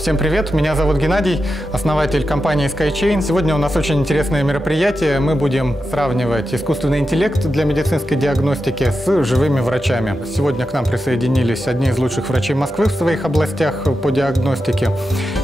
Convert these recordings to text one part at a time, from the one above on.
Всем привет, меня зовут Геннадий, основатель компании SkyChain. Сегодня у нас очень интересное мероприятие. Мы будем сравнивать искусственный интеллект для медицинской диагностики с живыми врачами. Сегодня к нам присоединились одни из лучших врачей Москвы в своих областях по диагностике.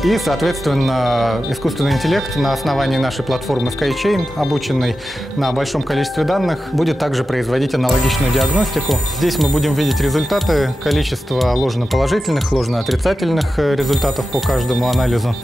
И, соответственно, искусственный интеллект на основании нашей платформы SkyChain, обученный на большом количестве данных, будет также производить аналогичную диагностику. Здесь мы будем видеть результаты, количество ложноположительных, ложноотрицательных э, результатов по каждому анализу.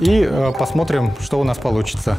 И э, посмотрим, что у нас получится.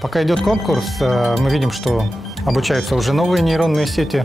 Пока идет конкурс, э, мы видим, что обучаются уже новые нейронные сети.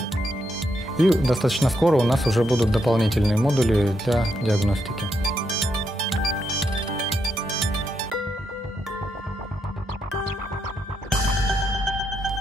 И достаточно скоро у нас уже будут дополнительные модули для диагностики.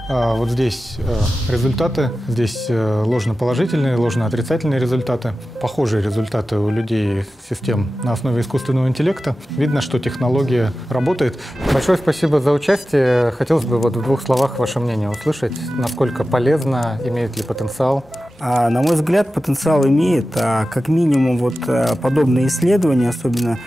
Вот здесь э, результаты, здесь э, ложноположительные, ложноотрицательные результаты. Похожие результаты у людей систем на основе искусственного интеллекта. Видно, что технология работает. Большое спасибо за участие. Хотелось бы вот в двух словах ваше мнение услышать, насколько полезно, имеет ли потенциал. А, на мой взгляд, потенциал имеет, а как минимум вот э, подобные исследования, особенно а,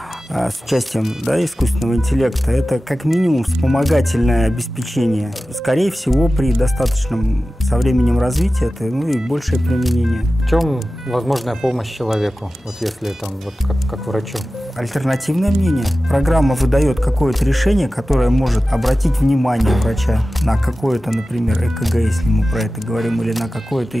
с участием да, искусственного интеллекта, это как минимум вспомогательное обеспечение. Скорее всего, при достаточном со временем развития это ну, и большее применение. В чем возможная помощь человеку, вот если там вот как, как врачу? Альтернативное мнение. Программа выдает какое-то решение, которое может обратить внимание врача на какое-то, например, ЭКГ, если мы про это говорим, или на какое-то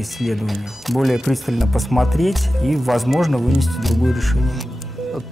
исследование. Более пристально посмотреть и, возможно, вынести другое решение.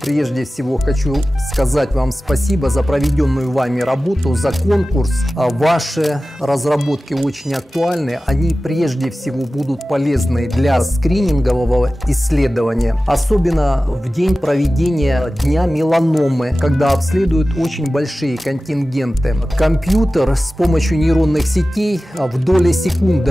Прежде всего хочу сказать вам спасибо за проведенную вами работу, за конкурс. А ваши разработки очень актуальны. Они прежде всего будут полезны для скринингового исследования. Особенно в день проведения Дня меланомы, когда обследуют очень большие контингенты. Компьютер с помощью нейронных сетей в доли секунды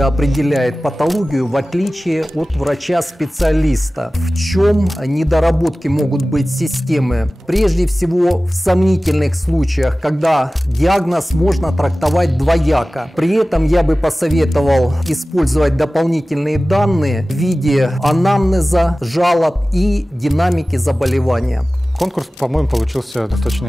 определяет патологию в отличие от врача-специалиста. В чем недоработки могут быть быть системы. Прежде всего в сомнительных случаях, когда диагноз можно трактовать двояко. При этом я бы посоветовал использовать дополнительные данные в виде анамнеза, жалоб и динамики заболевания. Конкурс, по-моему, получился достаточно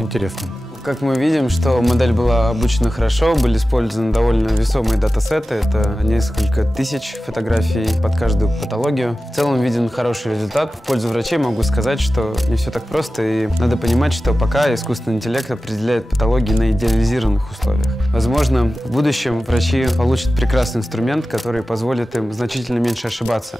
интересным. Как мы видим, что модель была обучена хорошо, были использованы довольно весомые датасеты, это несколько тысяч фотографий под каждую патологию. В целом виден хороший результат. В пользу врачей могу сказать, что не все так просто, и надо понимать, что пока искусственный интеллект определяет патологии на идеализированных условиях. Возможно, в будущем врачи получат прекрасный инструмент, который позволит им значительно меньше ошибаться.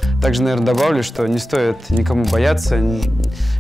Также, наверное, добавлю, что не стоит никому бояться,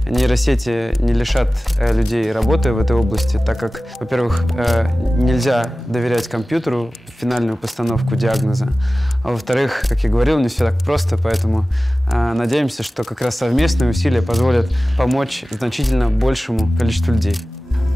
нейросети не лишат э, людей работы в этой области, так так как, во-первых, э, нельзя доверять компьютеру финальную постановку диагноза, а во-вторых, как я говорил, не все так просто, поэтому э, надеемся, что как раз совместные усилия позволят помочь значительно большему количеству людей.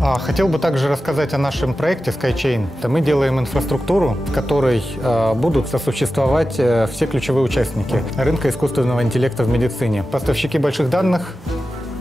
А, хотел бы также рассказать о нашем проекте SkyChain. Мы делаем инфраструктуру, в которой э, будут сосуществовать все ключевые участники рынка искусственного интеллекта в медицине. Поставщики больших данных,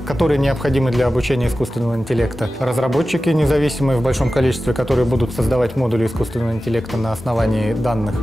которые необходимы для обучения искусственного интеллекта, разработчики независимые в большом количестве, которые будут создавать модули искусственного интеллекта на основании данных,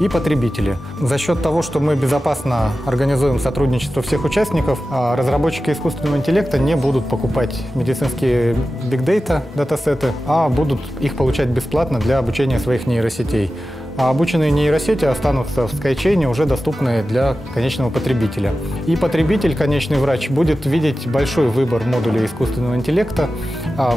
и потребители. За счет того, что мы безопасно организуем сотрудничество всех участников, а разработчики искусственного интеллекта не будут покупать медицинские data датасеты, а будут их получать бесплатно для обучения своих нейросетей а обученные нейросети останутся в скайчейне уже доступные для конечного потребителя. И потребитель, конечный врач, будет видеть большой выбор модулей искусственного интеллекта, а,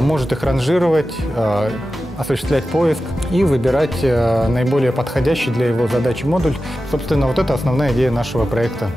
может их ранжировать, а, осуществлять поиск и выбирать а, наиболее подходящий для его задачи модуль. Собственно, вот это основная идея нашего проекта.